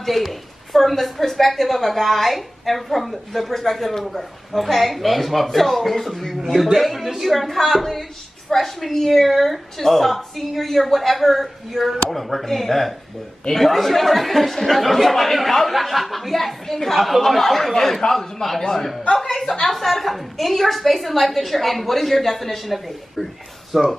of dating from the perspective of a guy and from the perspective of a girl. Okay? That's my So you're dating, definition- you're in college, freshman year to Oh. so- senior year, whatever you're. I wouldn't recommend in. that, but What is your definition of dating? in college? Yes, in college. I'm college. in college. I'm not lying. Okay, so outside of college, in your space in life that you're in, what is your definition of dating? So,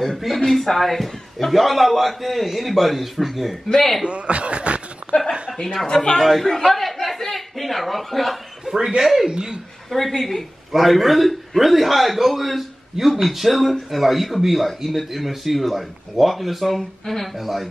in PV side, if y'all not locked in, anybody is free game. Man. He not wrong. Like, Oh, that, that's it. He not wrong. free game. You Three PV. like really, really how it go is you be chilling and like you could be like eating at the MNC or like walking or something, Mhm. and like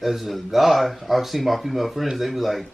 as a guy, I've seen my female friends. They be like,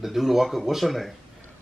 the dude will walk up. What's your name?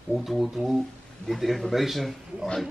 Whoop whoop whoop. Get the information. Like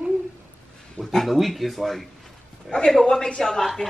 within the week, it's like Okay, but what makes y'all locked in?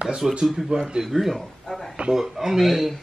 that's what two people have to agree on. Okay. But I mean,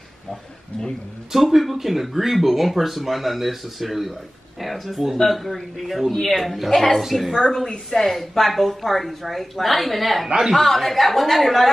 two people can agree, but one person might not necessarily like Yeah, just fully. agree. fully Yeah. commit. It has I'm to be saying. verbally said by both parties, right? Like, Not even that. Not even Oh, that. like that was that Ooh, not even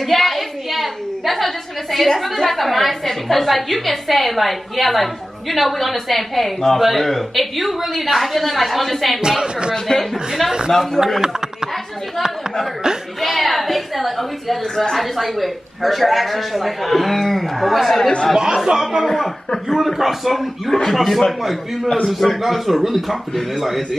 right. Yeah, it's yeah. That's what I was just gonna say. See, It's that's really like a different. mindset because like you can say like yeah like you know we're on the same page, Nah, but if you really not feeling like on the same page for real, then you know not for real. Actually, you love the first. Yeah. They say like, oh, we together, but I just like you with her. But your actions her, show like. Mm. But what's your But also, I'm not gonna. You run across some, you run across some like females and some guys who are really confident. They're like, at the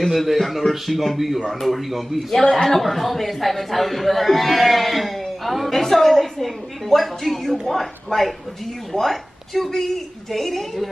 end of the day, I know where she gonna be or I know where he gonna be. So, Yeah, but I know where home is type mentality, but Right. Oh. And so, what do you want? Like, do you want to be dating?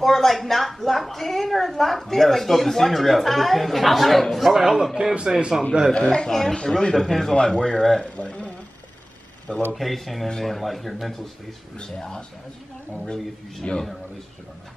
Or like not locked in or locked in? gotta Like, do you the want to scenery out. be tied? on the Okay. All right, hold up. Cam saying something. Go ahead, Cam. Cam. It really depends on like where you're at, like mm-hmm. the location and then like your mental space for it. On really if you should be in a relationship or not.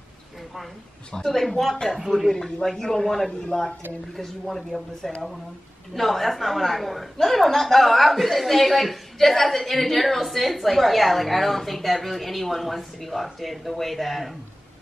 So they want that fluidity. Like, you don't want to be locked in because you want to be able to say, I want to. No, that's not what I want. No, no, no, not. Oh, I was gonna say like just as a, in a general sense, like Right. yeah, like I don't think that really anyone wants to be locked in the way that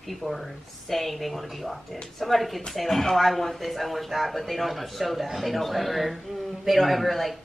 people are saying they want to be locked in. Somebody could say like, oh, I want this, I want that, but they don't show that. They don't ever, mm-hmm. they don't ever like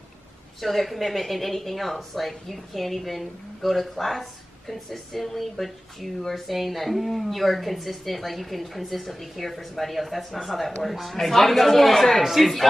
show their commitment in anything else. Like you can't even go to class consistently, but you are saying that mm. you are consistent, like you can consistently care for somebody else. That's not how that works. Hey, Jenny, that's what I'm saying. She's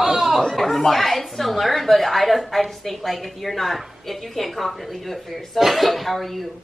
Oh, yeah, it's to learn, but I just I just think like if you're not if you can't confidently do it for yourself, like how are you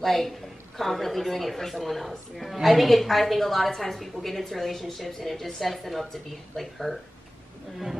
like confidently doing it for someone else? I think it I think a lot of times people get into relationships and it just sets them up to be like hurt.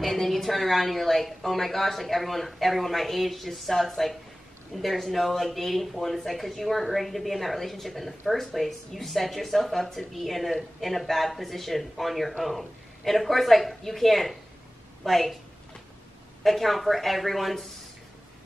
And then you turn around and you're like, oh my gosh, like everyone everyone my age just sucks. Like there's no like dating pool, and it's like because you weren't ready to be in that relationship in the first place. You set yourself up to be in a in a bad position on your own. And of course, like you can't like account for everyone's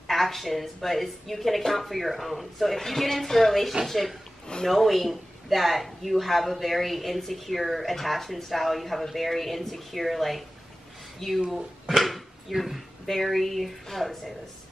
actions, but you can account for your own. So if you get into a relationship knowing that you have a very insecure attachment style, you have a very insecure like you you're very how do I say this?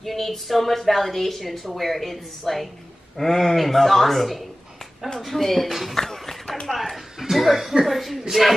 You need so much validation to where it's like Mm, not for real. exhausting. Then then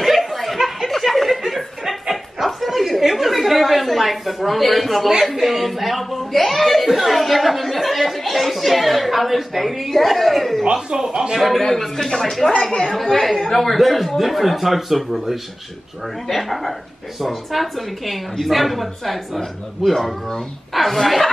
it's like I'm feeling you. It was You're making a lot of given sense. like the grown Then version of it's Ocean different. Hills album. Yes. then it's like Given the miseducation, college dating. Yes. Also, Never also, knew it was cooking like this. Go ahead, Cam. Go ahead, Don't worry. there's different types of relationships, right? That hard. So Talk to me, King. You Tell know- me what the types are. we are grown. All right.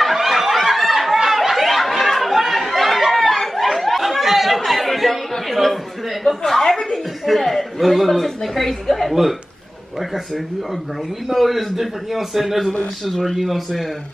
But for everything you said, Look, look, look, crazy. Go ahead. Look, like I said, we are grown. We know there's different. You know what I'm saying? There's relationships where you know what I'm saying.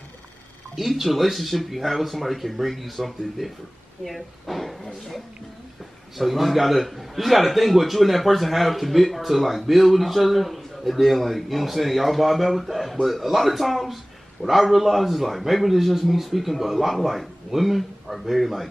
Each relationship you have with somebody can bring you something different. Yeah. So you just gotta, you just gotta think what you and that person have to be to like build with each other, and then like you know what I'm saying, y'all vibe out with that. But a lot of times, what I realize is like maybe it's just me speaking, but a lot of like women are very like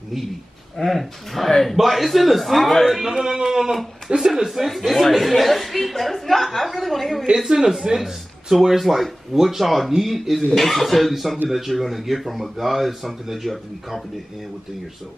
needy. Hey. But it's in the sense. No, no, no, no, no, no. It's in the sense. It's in the Let sense. us speak. Let us speak. No, I really want to hear what It's in a sense So where it's like what y'all need isn't necessarily something that you're gonna get from a guy. It's something that you have to be confident in within yourself.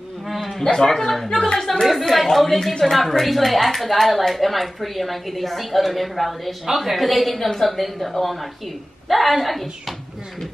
Mm. That's fair, cause like, no, cause like some people be like, oh, they think they're not pretty, so they ask the guy to like, am I pretty? Am I cute? They seek other men for validation. Okay. Cause they think themselves, they think, oh, I'm not cute. That I, I get you.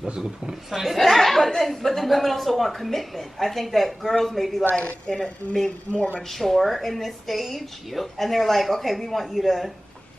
That's a good point. It's that, but then, but then women also want commitment. I think that girls may be like in a, maybe more mature in this stage, Yep. and they're like, okay, we want you to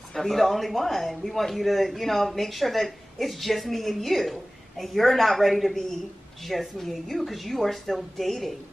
Step be up. the only one. We want you to, you know, make sure that it's just me and you, and you're not ready to be just me and you because you are still dating.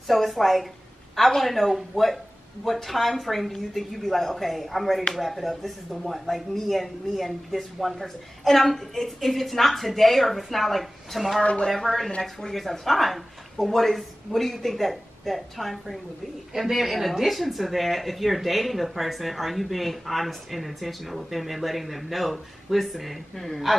So it's like, I want to know what what time frame do you think you'd be like, okay, I'm ready to wrap it up. This is the one, like me and me and this one person. And I'm, it's, if it's not today or if it's not like tomorrow, or whatever, in the next four years, that's fine. But what is, what do you think that that time frame would be? And then in know? addition to that, if you're dating a person, are you being honest and intentional with them and letting them know, listen, hmm. I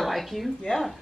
like you. Yeah,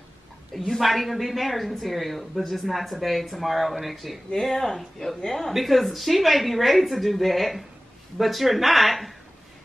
You might even be marriage material, but just not today, tomorrow, or next year. yeah, Yep. yeah. Because she may be ready to do that, but you're not.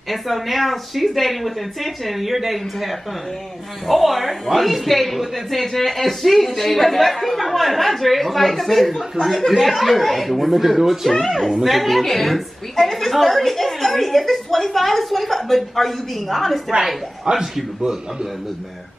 And so now she's dating with intention and you're dating to have fun. Yes. Mm-hmm. Or Why he's is- dating with intention and she's dating. Let's keep it 100. I was Like, about to say, it's- 'cause it- it's clear. The women can do it too. The women that can do it too. And if it's Oh, 30, it's 30. If it's 25, it's 25. But are you being honest about Right. that? I just keep the book. I'll be like, look, man.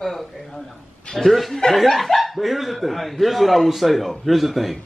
Oh, okay. Oh no. Here's, but, here's, but here's the thing. Here's what I will say though. Here's the thing.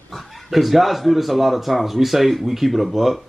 Because guys do this a lot of times. We say we keep it a buck,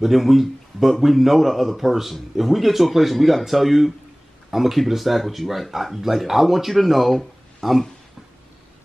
but then we but we know the other person. If we get to a place where we got to tell you, I'm gonna keep it a stack with you, right? I, like I want you to know, I'm.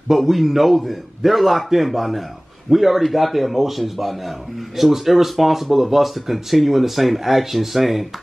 But we know them. They're locked in by now. We already got their emotions by now. Mm-hmm. So it's irresponsible of us to continue in the same action, saying,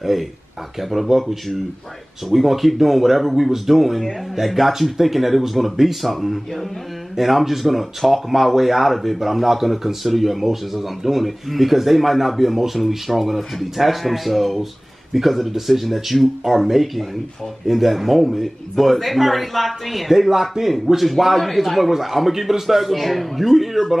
"Hey, I kept it a buck with you." Right. So we're gonna keep doing whatever we was doing Yeah. that got you thinking that it was gonna be something, Mm-hmm. and I'm just gonna talk my way out of it, but I'm not gonna consider your emotions as I'm doing it because they might not be emotionally strong enough to detach Right. themselves because of the decision that you are making in that moment. But They've you know, already locked in. they locked in, which is why You you get to the point where it's like, I'm gonna keep it a stack with Yeah. you. You here, but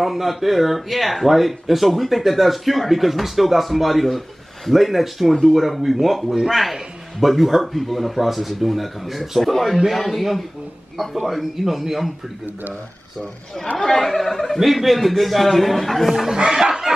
I'm not there. Yeah. Right? And so we think that that's cute because we still got somebody to lay next to and do whatever we want with. Right. But you hurt people in the process of doing that kind of stuff. So I feel like being, you know, I feel like you know me. I'm a pretty good guy. So All right. Me being the good guy.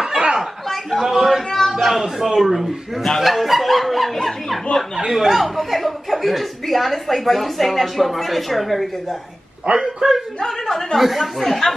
Like, You know what? That was so rude. That was so rude. Look now. Anyway, No, okay, but can we just be honest? Like, by you saying don't that you don't feel that you're a very good guy. are you crazy? No, no, no, no, no. I'm saying, I'm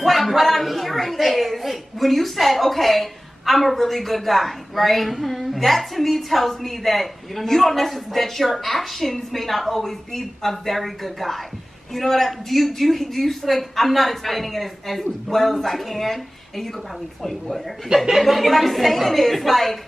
what, what I'm hearing is when you said, okay, I'm a really good guy, right? Mm-hmm. That to me tells me that You don't you know don't necessarily that your actions may not always be a very good guy. You know what I do? You do you do you like? I'm not explaining it as, as well as I can, and you could probably explain it better. but what I'm saying is like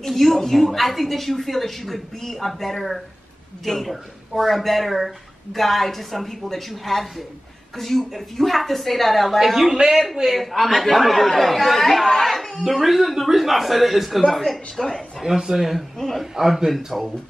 you you I think that you feel that you could be a better dater or a better guy to some people that you have been. Because you if you have to say that out loud, If you led with, I'm a good I'm a good guy. guy. I mean, The reason the reason I say that is because but like finish. Go ahead. you know what I'm saying. Mm-hmm. I've been told.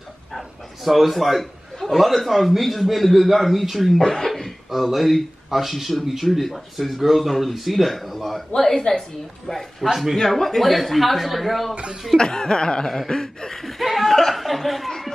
So it's like a lot of times me just being a good guy, me treating a lady how she should be treated. Since girls don't really see that a lot. What is that to you? Right. What you mean? Yeah, what is What that is to you, how should a girl be treated?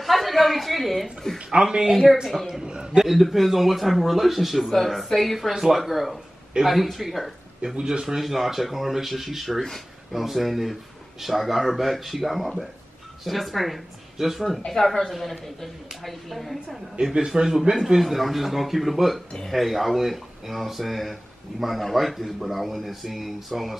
how should a girl be treated? I mean, In mean, your opinion. It depends on what type of relationship we So have. say you're friends So, with a girl. If How do we, you treat her? if we just friends, you know, I check on her, make sure she's straight. You know what I'm saying? If Shy got her back, she got my back. Simple. Just friends. Just friends. If our friends with benefit, how you treat her? If it's friends with benefits, then I'm just gonna keep it a buck. Hey, I went, you know what I'm saying? You might not like this, but I went and seen so and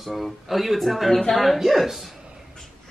so. Oh, you would tell her. You tell her? Yes.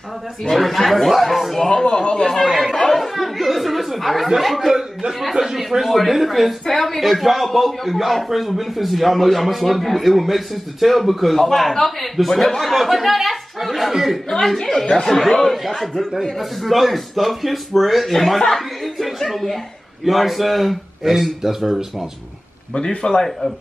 Oh, that's Well, nice. well, hold on, hold on, hold on. Oh, listen, listen. Just because, just because you're friends with benefits, Tell me if y'all both, if y'all friends with benefits and y'all know y'all mess with other people, it would make sense to tell because Hold on. Okay. the But stuff that's- I go But no, that's true. I get it. No, I get it. that's a good that's a good thing. That's a good stuff, thing. stuff can spread. It might not be intentionally. You know what I'm saying? That's, And that's very responsible. But do you feel like a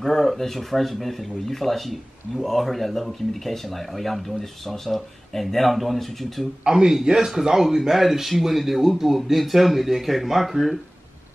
girl that your friends with benefits with, you feel like she, you owe her that level of communication, like, oh yeah, I'm doing this for so and so, and then I'm doing this with you too. I mean, yes, because I would be mad if she went and did whoop whoop, didn't tell me, and then came to my crib.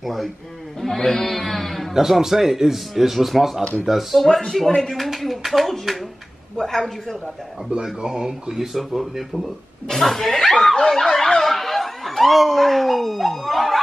Like, mm-hmm. That's what I'm saying. It's it's responsible. I think that's. But what if she went and do whoop you told you? What? How would you feel about that? I'd be like, go home, clean yourself up, and then pull up. Oh.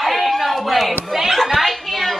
Ain't no way. Same night, Cam.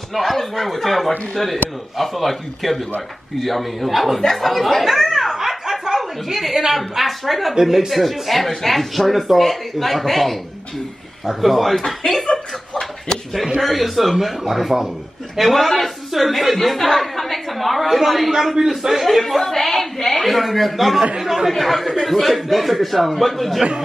I was no, I was agreeing with Cam. Like you said it in a. I feel like you kept it like PG. I mean, it was That was, funny. that's I how we No, no, no. I, I totally get it, and I, I straight up It makes that sense. you It act- makes sense. The actually train of thought said it is like I can that. follow it. I can follow like, it. take care of yourself, man. I can follow it. And when I necessarily say Maybe just give start come back tomorrow. it don't even gotta be the same. If I, same You day. don't even have to no, no, be it don't even have to be Go the take, same go take a shower. But the general,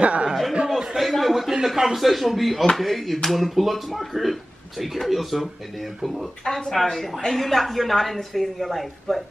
the general statement within the conversation will be, okay, if you want to pull up to my crib, take care of yourself, and then pull up. I have a Sorry. question. And you're not you're not in this phase in your life, but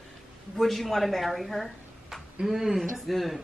would you want to marry her? Mm, that's good.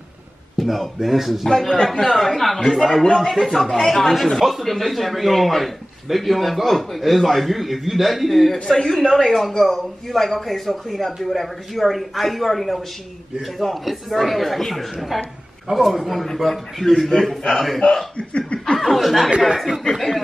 No, the answer is Like, no. would that No. I'm not You- I No, wasn't if thinking it's about it. like, Most of them, they just be on like, they be on go. It's like, if you, if you that needy, So you know they gonna go. You like okay, so clean up, do whatever, because you already, I, you already know what she Yeah. is on. It's you already know what a type of secret. stuff she on. Okay. I've always wondered about the purity level for men.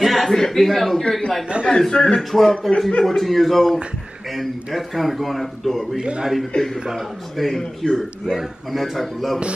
Yeah, We- we big have no no- purity like nobody. It's, we're 12, 13, 14 years old, and that's kind of going out the door. We're not even thinking about staying pure Right. on that type of level.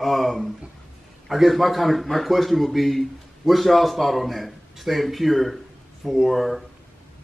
Um, I guess my kind of my question would be, what's y'all's thought on that? Staying pure for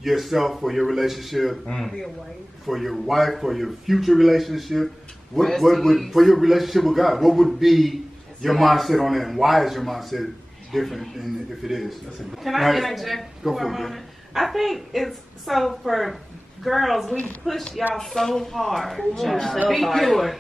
yourself, for your relationship, Be a wife. for your wife, for your future relationship. What what would for your relationship with God? What would be your mindset on that, and why is your mindset different? And if it is, Can I Right. interject Go for for a it, moment? I think it's so for girls, we push y'all so hard. So Be hard. pure.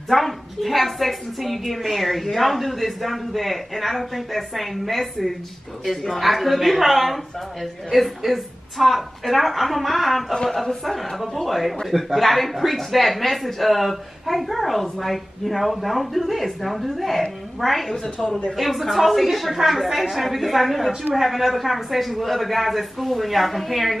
Don't have sex until you get married. Don't do this. Don't do that. And I don't think that same message. It's going I could be wrong. It's Is is taught, and I, I'm a mom of a, of a son, of a boy, but I didn't preach that message of, hey girls, like you know, don't do this, don't do that, right? It was a total different. It was a totally different conversation because Yeah. I knew that you were having other conversations with other guys at school and y'all comparing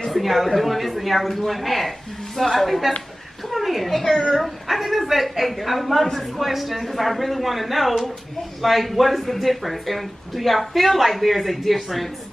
this and y'all were doing this and y'all were doing that. So I think that's, come on in. Hey girl. I think that's a, a I love this question because I really want to know, like, what is the difference? And do y'all feel like there's a difference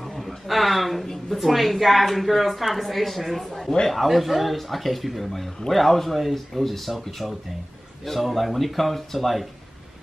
um, between guys and girls conversations? The way I was raised, I can't speak for everybody else. The way I was raised, it was a self control thing. So like when it comes to like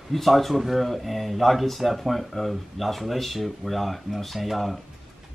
you talk to a girl and y'all get to that point of y'all's relationship where y'all, you know what I'm saying, y'all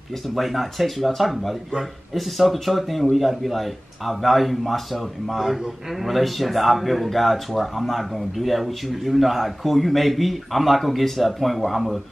it's the late night text where y'all talking about it. Right. It's a self control thing where you gotta be like, I value myself and my There you go. Mm-hmm. relationship that I built with God to where I'm not gonna do that with you. Even though how cool you may be, I'm not gonna get to that point where I'm gonna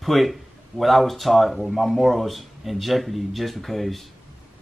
put what I was taught or my morals in jeopardy just because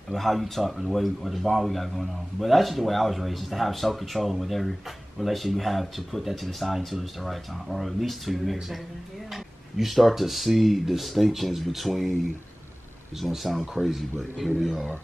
of how you talk or the way or the bond we got going on. But that's just the way I was raised, is to have self control with every relationship you have to put that to the side until it's the right time, or at least till you marry. You start to see distinctions between. It's gonna sound crazy, but here we are.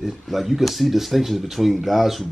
It, like you can see distinctions between guys who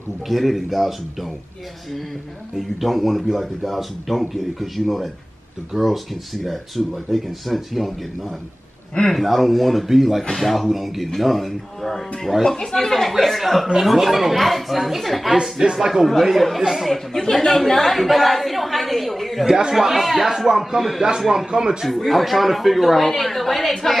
who get it and guys who don't. Mm-hmm. And you don't want to be like the guys who don't get it because you know that the girls can see that too. Like they can sense he don't get none. Mm. And I don't want to be like the guy who don't get none. Right. It's not even a weirdo. It's, it's an attitude. It's an attitude. It's, it's like a way of. It's It's, a- you can get none, but like you don't have to be a weirdo. that's why. I'm, that's why I'm coming. That's why I'm coming to. I'm trying to figure the out. they, the way they come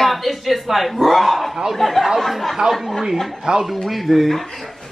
off is just like raw. How do how do how do we how do we then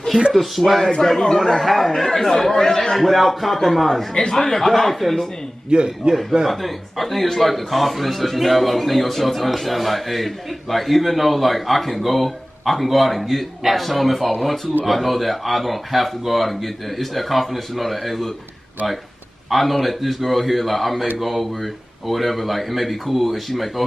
keep the swag that we want to have without compromising? It's really a Go ahead, Kendall. thing. Yeah, yeah, go I think I think it's like the confidence that you have like within yourself to understand like, hey, like even though like I can go, I can go out and get like some if I want to. I know that I don't have to go out and get that. It's that confidence to know that, hey, look, like I know that this girl here, like I may go over or whatever, like it may be cool and she may throw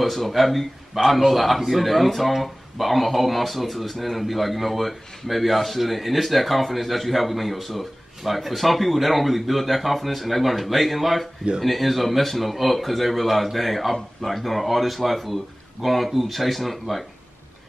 herself at me, but I know like I can get it at any time. But I'm gonna hold myself to the standard and be like, you know what, maybe I shouldn't. And it's that confidence that you have within yourself. Like for some people, they don't really build that confidence, and they learn it late in life, Yeah. and it ends up messing them up because they realize, dang, I'm like doing all this life of going through chasing, like,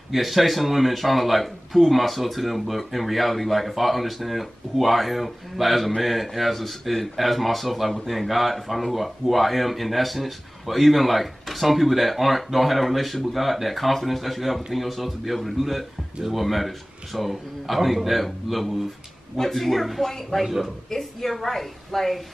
yes, chasing women, trying to like prove myself to them, but in reality, like if I understand who I am, mm-hmm. like as a man, as a, as myself, like within God, if I know who I, who I am in that sense, or even like some people that aren't don't have a relationship with God, that confidence that you have within yourself to be able to do that is what matters. So mm-hmm. I think that level of But to your point, like it's you're right. Like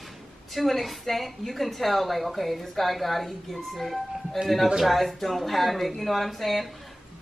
to an extent, you can tell like okay, this guy got it, he gets it, and then other guys don't have it. You know what I'm saying?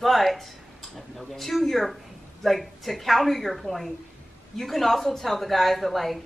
But to your like to counter your point, you can also tell the guys that like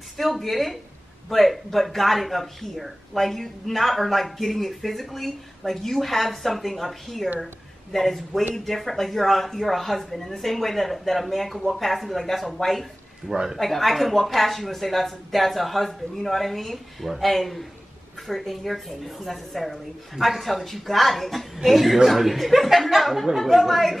still get it. But but got it up here, like you not or like getting it physically, like you have something up here that is way different. Like you're a you're a husband in the same way that that a man could walk past and be like that's a wife. Right. Like I can walk past you and say that's that's a husband. You know what I mean? Right. And for in your case necessarily, I could tell that you got it. Wait, but like,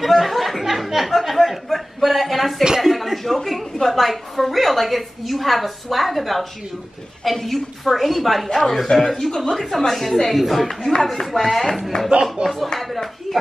but, but but but I, and I say that like I'm joking, but like for real, like it's you have a swag about you, and you for anybody else, you could, you could look at somebody and say you have a swag, but you also have it up here.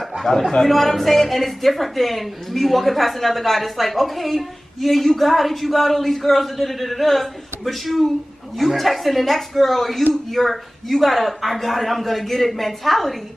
You know what I'm saying? And it's different than me walking past another guy that's like, okay, yeah, you got it, you got all these girls, da da da da da, but you you texting the next girl or you you're you got a I got it, I'm gonna get it mentality.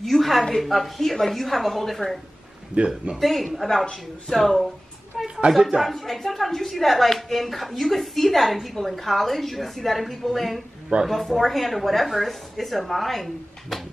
You have it up here, like you have a whole different Yeah, no. thing about you. So I get that. sometimes, and sometimes you see that like in you could see that in people in college. You can see that in people in Right. beforehand or whatever. It's it's a mind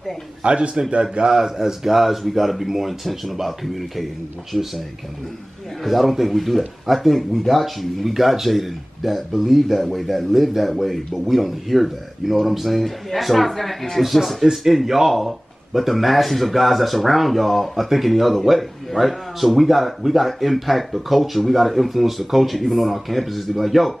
thing. I just think that guys, as guys, we got to be more intentional about communicating what you're saying, Kendall. Because I don't think we do that. I think we got you, we got Jaden that believe that way, that live that way, but we don't hear that. You know what I'm saying? That's so what I was gonna ask. it's just it's in y'all, but the masses of guys that's around y'all are thinking the other way, right? So we gotta we gotta impact the culture. We gotta influence the culture, even on our campuses. To be like, yo,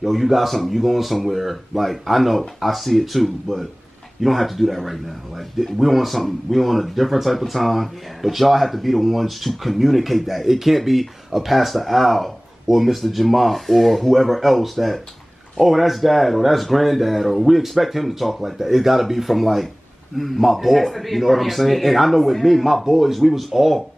yo, you got something. You going somewhere? Like I know, I see it too, but you don't have to do that right now. Like th- we on something, we on a different type of time. But y'all have to be the ones to communicate that. It can't be a Pastor Al or Mr. Jamal or whoever else that. Oh, that's dad or that's granddad or we expect him to talk like that. It got to be from like Mm. my boy. You know what I'm saying? And I know with me, my boys, we was all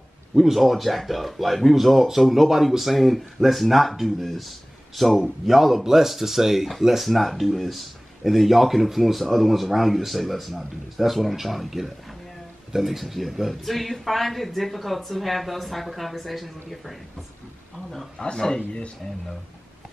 we was all jacked up. Like we was all so nobody was saying let's not do this. So y'all are blessed to say let's not do this, and then y'all can influence the other ones around you to say let's not do this. That's what I'm trying to get at. If that makes sense. Yeah, go ahead. Do you find it difficult to have those type of conversations with your friends? Oh no. I say yes and no.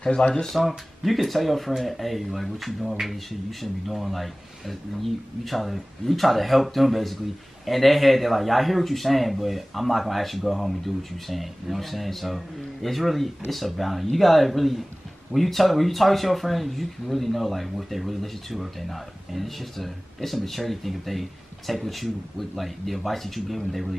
Cause like just some, you could tell your friend, hey, like what you doing really should you shouldn't be doing. Like uh, you you try to you try to help them basically, and they had they're like, yeah, I hear what you're saying, but I'm not gonna actually go home and do what you're saying. You know what I'm saying? So it's really it's a balance. You gotta really when you tell when you talk to your friends, you can really know like what they really listen to or if they not. And it's just a it's a maturity thing if they take what you with like the advice that you give them, they really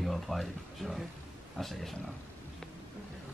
go apply it. So I say yes or no.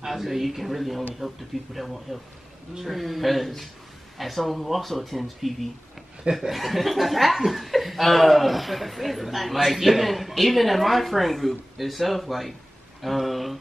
I say you can really only help the people that want help. Sure. Because as someone who also attends PV, uh, like even even in my friend group itself, like um,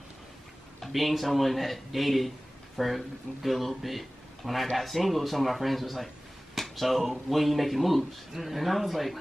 being someone that dated for a good little bit, when I got single, some of my friends was like, "So when you making moves?" And I was like,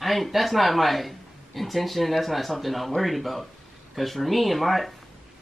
"I ain't, that's not my intention. That's not something I'm worried about. Because for me and my,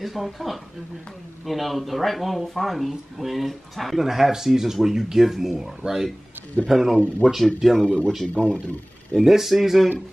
it's gonna come. Mm-hmm. You know, the right one will find me when time." You're gonna have seasons where you give more, right? Depending on what you're dealing with, what you're going through. In this season,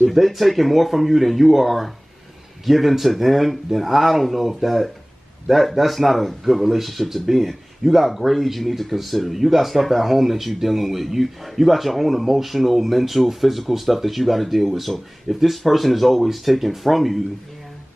if they taking more from you than you are giving to them, then I don't know if that that that's not a good relationship to be in. You got grades you need to consider. You got stuff at home that you're dealing with. You you got your own emotional, mental, physical stuff that you got to deal with. So if this person is always taking from you,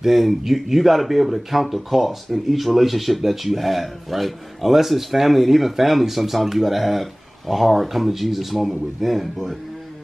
then you you got to be able to count the cost in each relationship that you have, right? Unless it's family, and even family, sometimes you got to have a hard come to Jesus moment with them. But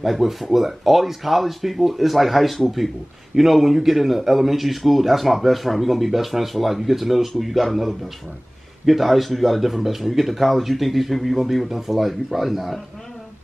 like with, with all these college people, it's like high school people. You know, when you get into elementary school, that's my best friend. We're gonna be best friends for life. You get to middle school, you got another best friend. You get to high school, you got a different best friend. You get to college, you think these people you're gonna be with them for life. You probably not.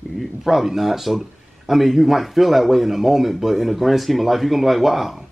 You, you probably not. So, I mean, you might feel that way in a moment, but in the grand scheme of life, you're gonna be like, wow.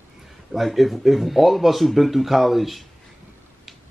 Like if if all of us who've been through college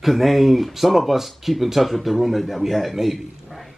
can name some of us keep in touch with the roommate that we had, maybe.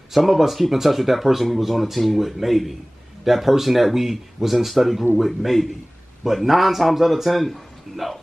Some of us keep in touch with that person we was on a team with, maybe. That person that we was in study group with, maybe. But nine times out of ten, no.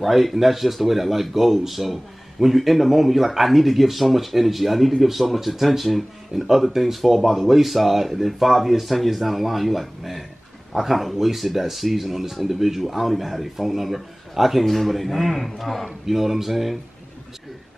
Right? And that's just the way that life goes. So when you're in the moment, you're like, I need to give so much energy. I need to give so much attention, and other things fall by the wayside. And then five years, ten years down the line, you're like, man, I kind of wasted that season on this individual. I don't even have their phone number. I can't remember their name. You know what I'm saying?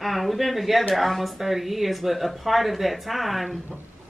Um, we've been together almost thirty years, but a part of that time,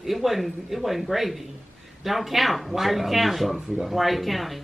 it wasn't it wasn't gravy. Don't count. Why are you counting? Why are you counting?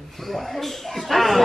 Um,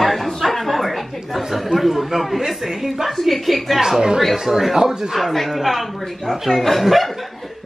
Listen, he's about to get kicked out. For real, for real. I was just trying I'll to take you home, Bree. I'm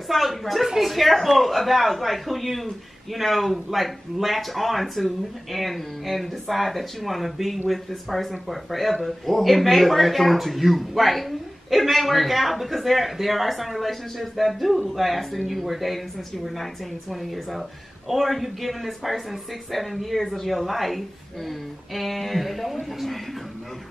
So just be careful about like who you you know like latch on to and mm-hmm. and decide that you want to be with this person for forever. Or it may work latch on out to you. Right. Mm-hmm. It may work mm. out because there there are some relationships that do last and you mm-hmm. were dating since you were 19, 20 years old. Or you've given this person six, seven years of your life mm. and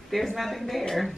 there's nothing there.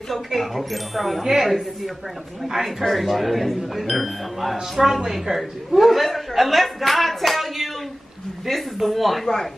It's okay I hope to they don't Yes. it to your friends. I encourage you. Strongly encourage you. Unless, unless God tell you this is the one. Right.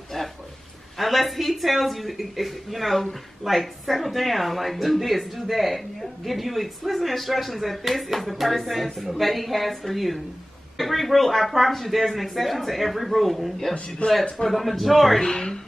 Unless He tells you, it- it- you know, like settle down, like do this, do that. Give you explicit instructions that this is the person that He has for you. Every rule, I promise you, there's an exception to every rule. But for the majority,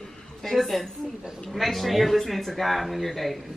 just make sure you're listening to God when you're dating.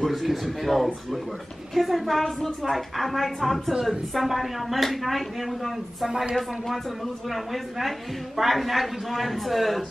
What does kissing frogs look like? Kissing frogs looks like I might talk to somebody on Monday night, then we're going to somebody else I'm going to the movies with on Wednesday night. Friday night we're going to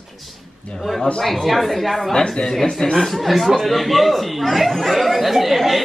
Yeah, Wait, that's- wait, y'all say y'all That's the that's the that's the NBA team. That's the NBA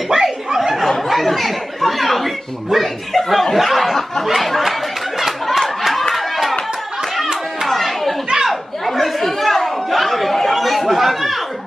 team. Wait, hold on, wait a minute. Hold on. Wait.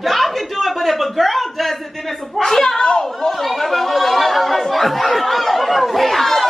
Y'all can do it, but if a girl does it, then it's a problem. Oh, hold on. Wait, wait, hold on. Wait,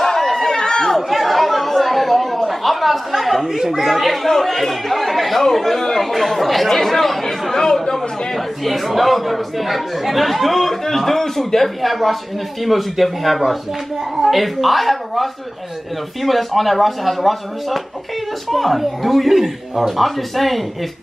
I'm not saying. You change it There's no, no, no, no, hold on. There's no, double standards. There's no double standards. There's dudes, there's dudes who definitely have roster, and there's females who definitely have roster. If I have a roster and a, and a female that's on that roster has a roster herself, okay, that's fine. Do you? Right, I'm just saying if.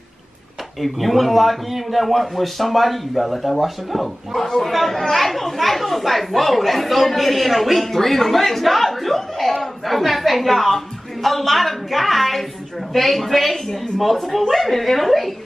If you want to lock in with that one with somebody, you gotta let that roster go. Michael, Michael was like, whoa, that's so many in a week. Three in a week. But y'all do that. I'm not saying y'all. A lot of guys, they date multiple women in a week.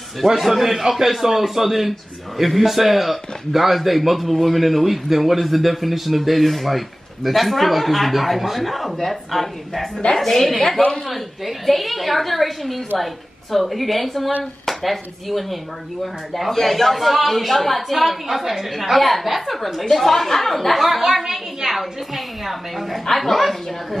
Wait, so then, okay, so so then, if you say uh, guys date multiple women in a week, then what is the definition of dating like that That's you what feel I like is the I, I want to know. That's I, that's the That's best. dating. That's Dating. dating. Dating in our generation means like so. If you're dating someone, that's it's you and him or you and her. That's Yeah, y'all talking. Y'all. Talking Okay. Yeah. That's a The relationship. talk, I don't. That's or, or hanging out, just hanging out maybe. I call it hanging out because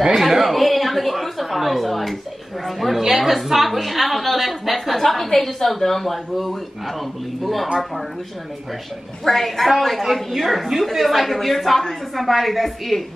I'm dating. I'm gonna get crucified, so I just say. it. No, Yeah, because talking, I don't know that that The could talking stage is so dumb. Like, boo, we, I don't believe in boo on our part. We shouldn't have made that. Right. I don't like So if you're you feel like if you're talking to somebody, that's it.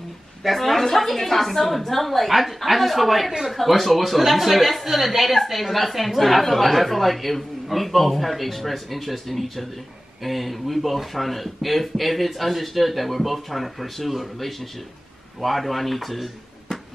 That's the only The person you're talking so to. dumb. Like, I ju- I I'm just like, feel like- favorite color. Wait, so what's up? Because I You feel like that's still the data stage. Not saying I feel like I feel like if we both have expressed interest in each other and we both trying to if if it's understood that we're both trying to pursue a relationship, why do I need to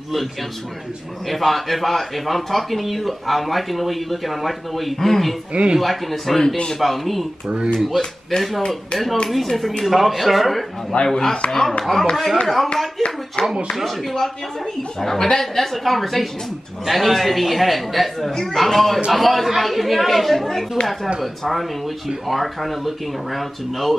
look elsewhere? If I if I if I'm talking to you, I'm liking the way you look and I'm liking the way you thinking, mm. you liking the same Preach. thing about me. Preach. What there's no there's no reason for me to Talk, look elsewhere. I like what I, he's saying. I'm, right I'm Almost right shot here. it. I'm locked in with you. Almost you should it. be locked in with me. But that that's a conversation that needs to be had. That I'm always I'm always about communication. You do have to have a time in which you are kind of looking around to know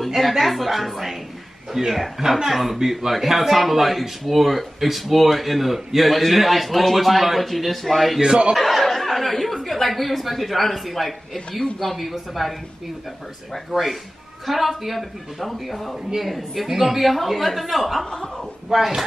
exactly And that's what, what you're I'm like. saying. Yeah, Yeah, have not- time to be like have time to like explore explore in a yeah What you is like, explore what you like, what you dislike. Yeah. So okay, I know you was good. Like we respected your honesty. Like if you gonna be with somebody, be with that person. Right. Great. Cut off the other people. Don't be a hoe. Yes. If you're gonna be a hoe, let them know I'm a hoe. Right.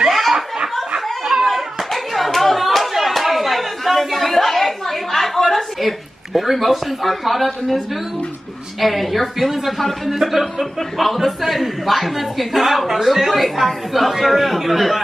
If your emotions are caught up in this dude, and your feelings are caught up in this dude, all of a sudden violence can come out real quick. So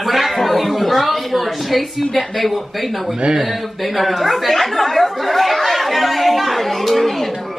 when I tell you, girls will chase you down. They will. They know where Man. you live. They know where you stay.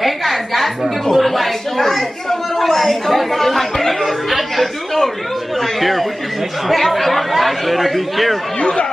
Hey guys, guys can give a little like. Guys, give a little like. I got stories. Be careful. Better be careful. you got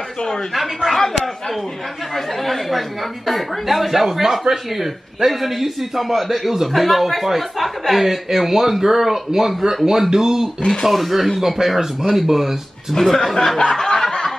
That was, That was my freshman year. They was in the UC talking about that. It was a big old fight. was talking about And it. and one girl, one girl, one dude, he told a girl he was gonna pay her some honey buns to do the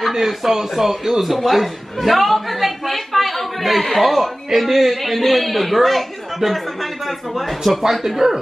And then so so it was a what? it was- No, because they did fight over they that. fought and then and then the girl Wait, he's gonna pay her some honey buns for what? to fight the girl.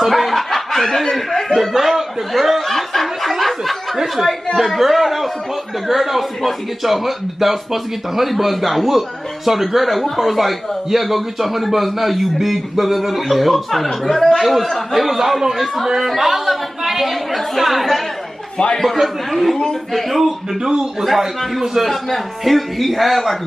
So then So then the girl, the girl, listen, listen, listen, listen. The girl that was supposed, the girl that was supposed to get your, hun- that was supposed to get the honey buns got whooped. So the girl that whooped her was like, "Yeah, go get your honey buns now, you big." Blah, blah, blah, blah. Yeah, it was funny, bro. It was, it was all on Instagram. All of them fighting in. Because the dude, the dude, the dude was like, he was a, he he had like a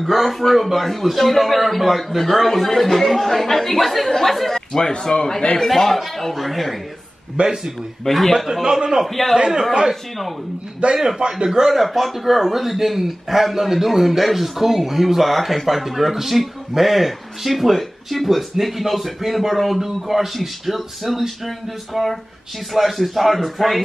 girlfriend, but he was cheating on her, but like the girl was really delusional. What's his, what's his Wait, so they fought over him. Basically, But he had the, the no, whole- no, no. he had they didn't girl fight. cheating on They didn't fight. The girl that fought the girl really didn't have nothing to do with him. They was just cool. And he was like, I can't fight the girl because she, man, she put she put sneaky notes and peanut butter on dude's car. She stri- silly stringed his car. She slashed his tire in the front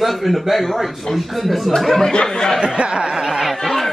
left and the back right, so he couldn't do nothing.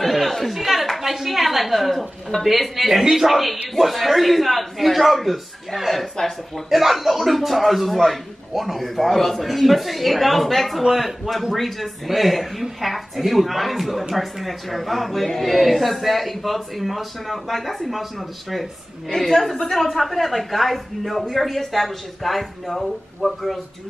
She got a, like she had like a, a business. And he she dropped. did YouTube What's and crazy? TikTok. He dropped the scab. And I know them tires was like one oh on five. But see, it goes back to what what Bree just said. Man. You have to And be honest wrong, with the person that you're involved with Yes. because that evokes emotional, like that's emotional distress. It does, but then on top of that, like guys know, we already established this. Guys know what girls do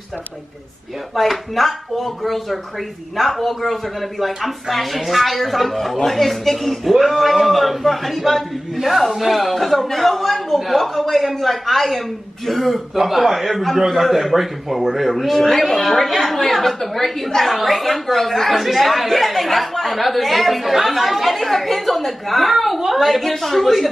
stuff like this. Yep. Like not all girls are crazy. Not all girls are gonna be like, I'm slashing tires, I'm putting sticky. I'm fighting for anybody. No, No. because a real one will No. walk away and be like, I am. I feel like every girl got that breaking point where they'll reach We have it. a breaking Yeah. point, but the breaking point on some girls is gonna be Yeah, higher and guess what? on others. And, it's gonna be lower. and it depends on the guy. Girl, what? Like It it depends on truly what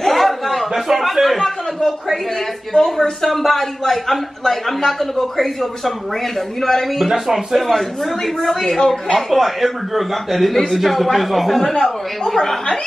depends on the guy. That's what I'm saying. I'm not gonna go You gotta crazy ask your over somebody like I'm like I'm not gonna go crazy over some random. You know what I mean? But that's what I'm saying. Like, It's really, really I okay. feel like every girl got that in them. It just depends on No, who. no, no. Over honey,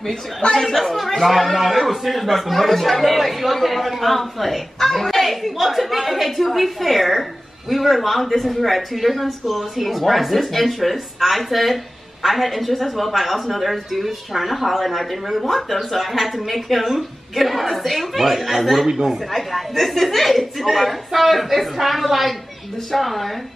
Me too. like that's what Nah, nah, they was serious about the money. I don't um, play. Okay, well to be okay, to be fair, we were long distance. We were at two different schools. He oh, expressed his interest. I said I had interest as well, but I also know there's dudes trying to holler, and I didn't really want them, so I had to make him get on the same page. Right, And I like, what are we doing? I got it. This is it. So it's, it's kind of like Deshaun,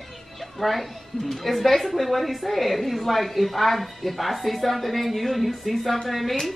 right? It's basically what he said. He's like, if I if I see something in you and you see something in me,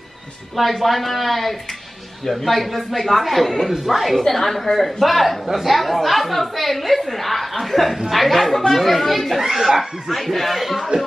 like why not? Yeah, Like too. let's make this Lock happen, What is this right? He said I'm hurt. But That's a Alice wild also said, listen, I, I, I got somebody that's interested. I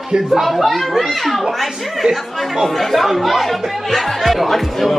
did. So are play big. I did. That's why I had to say.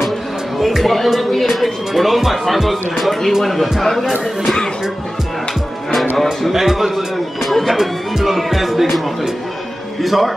Were those like cargos in your cup? We one of a Hey, look, look, look. He's hard.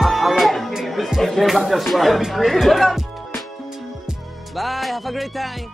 I like it. Care about that swag. Bye, have a great time.